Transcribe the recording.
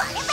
バレバレ